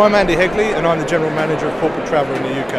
I'm Andy Hegley and I'm the General Manager of Corporate Traveller in the UK.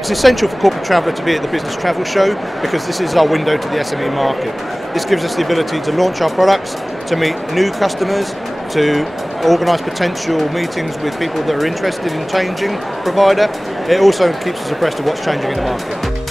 It's essential for Corporate Traveller to be at the Business Travel Show because this is our window to the SME market. This gives us the ability to launch our products, to meet new customers, to organise potential meetings with people that are interested in changing provider. It also keeps us abreast of what's changing in the market.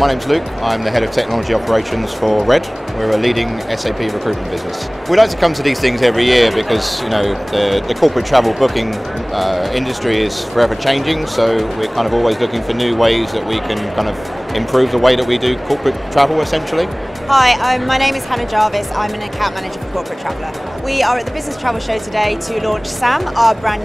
My name's Luke, I'm the Head of Technology Operations for Red. We're a leading SAP recruitment business. We like to come to these things every year because you know the, the corporate travel booking uh, industry is forever changing so we're kind of always looking for new ways that we can kind of improve the way that we do corporate travel essentially. Hi, um, my name is Hannah Jarvis. I'm an account manager for Corporate Traveller. We are at the Business Travel Show today to launch SAM, our brand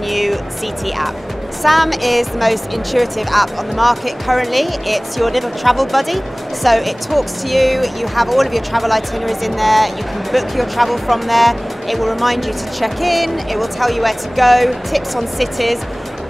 new CT app. SAM is the most intuitive app on the market currently. It's your little travel buddy. So it talks to you, you have all of your travel itineraries in there, you can book your travel from there. It will remind you to check in, it will tell you where to go, tips on cities,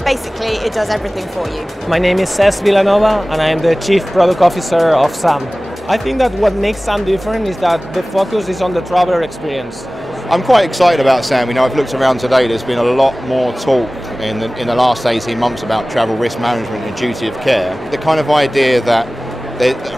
basically it does everything for you. My name is Cesc Villanova and I am the Chief Product Officer of SAM. I think that what makes SAM different is that the focus is on the traveler experience. I'm quite excited about SAM. You know, I've looked around today, there's been a lot more talk in the, in the last 18 months about travel risk management and duty of care. The kind of idea that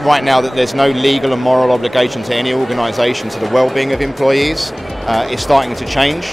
right now that there's no legal and moral obligation to any organisation to the well-being of employees uh, is starting to change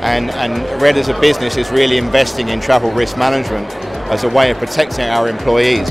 and, and Red as a business is really investing in travel risk management as a way of protecting our employees.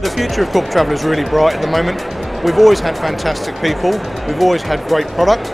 The future of corporate travel is really bright at the moment. We've always had fantastic people, we've always had great product,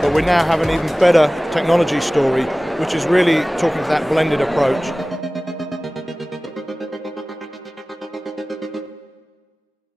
but we now have an even better technology story, which is really talking to that blended approach.